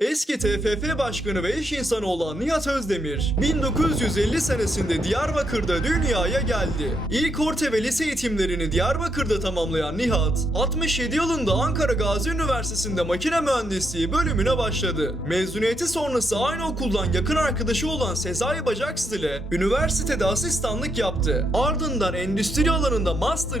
Eski TFF Başkanı ve iş insanı olan Nihat Özdemir, 1950 senesinde Diyarbakır'da dünyaya geldi. İlk orta ve lise eğitimlerini Diyarbakır'da tamamlayan Nihat, 67 yılında Ankara Gazi Üniversitesi'nde makine mühendisliği bölümüne başladı. Mezuniyeti sonrası aynı okuldan yakın arkadaşı olan Sezai Bacaksız ile üniversitede asistanlık yaptı. Ardından endüstri alanında master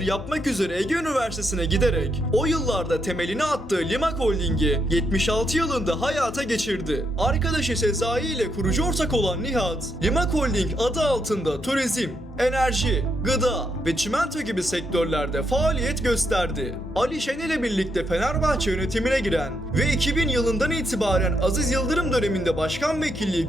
yapmak üzere Ege Üniversitesi'ne giderek o yıllarda temelini attığı Limak Holding'i 76 yılında hayata geçirdi. Arkadaşı Sezai ile kurucu ortak olan Nihat, Limak Holding adı altında turizm, enerji, gıda ve çimento gibi sektörlerde faaliyet gösterdi. Ali Şen ile birlikte Fenerbahçe yönetimine giren ve 2000 yılından itibaren Aziz Yıldırım döneminde başkan vekilliği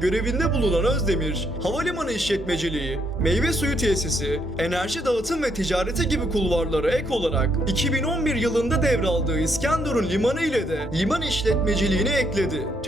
görevinde bulunan Özdemir, havalimanı işletmeciliği, meyve suyu tesisi, enerji dağıtım ve ticareti gibi kulvarlara ek olarak 2011 yılında devraldığı İskenderun limanı ile de liman işletmeciliğini ekledi.